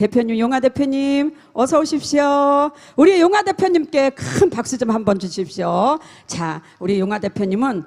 대표님, 용화 대표님, 어서 오십시오. 우리 용화 대표님께 큰 박수 좀 한번 주십시오. 자, 우리 용화 대표님은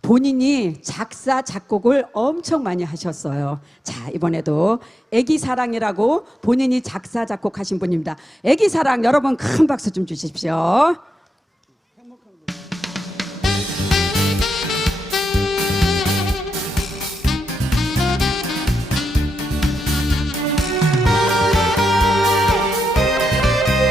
본인이 작사, 작곡을 엄청 많이 하셨어요. 자, 이번에도 애기 사랑이라고 본인이 작사, 작곡하신 분입니다. 애기 사랑 여러분 큰 박수 좀 주십시오.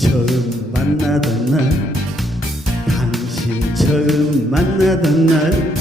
처음 만나던 날 당신 처음 만나던 날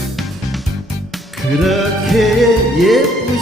그렇게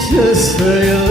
예쁘셨어요.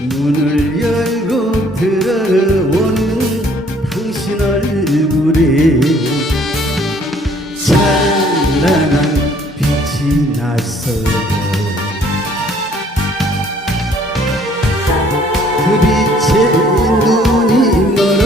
문을 열고 들어오는 당신 얼굴에 찬란한 빛이 났어요 눈이 멀어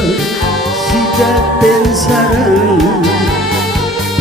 시작된 사랑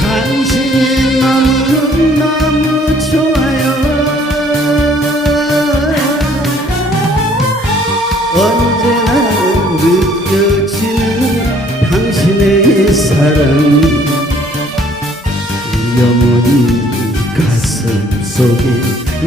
당신이 너무 너무 좋아요. 언제나 느껴지는 당신의 사랑. 영원히 가슴 속에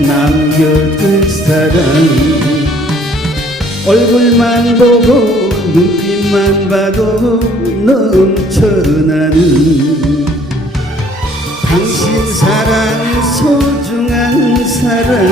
남겨둘 사랑 얼굴만 보고 눈빛만 봐도 넘쳐나는 당신 사랑 소중한 사랑.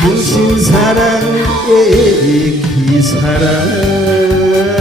당신 사랑의 그 사랑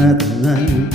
만나던 날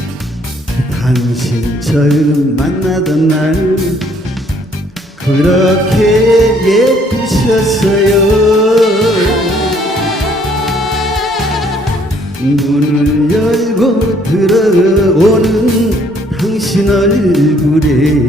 당신 처음 만나던 날 그렇게 예쁘셨어요. 문을 열고 들어오는 당신 얼굴에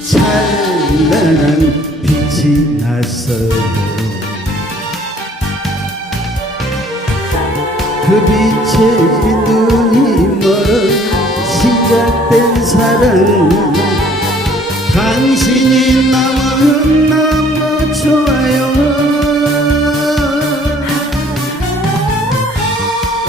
찬란한 빛이 났어요 그 빛에 눈이 멀어 시작된 사랑 당신이 너무 너무 좋아요.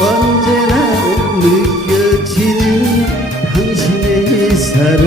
언제나 느껴지는 당신의 사랑.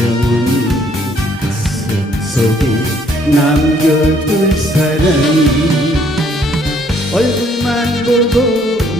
영원히 가슴 속에 남겨둘 사랑 얼굴만 보고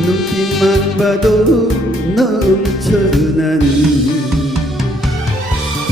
눈빛만 봐도 넘쳐나는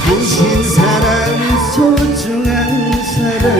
당신 사랑 소중한 사랑.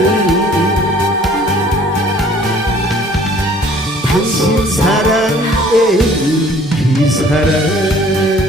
당신 사랑의 그 사랑